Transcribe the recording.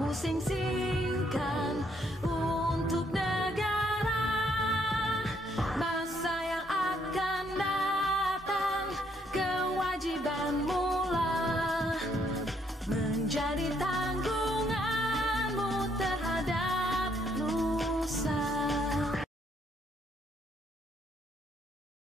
无声挣扎